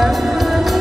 Música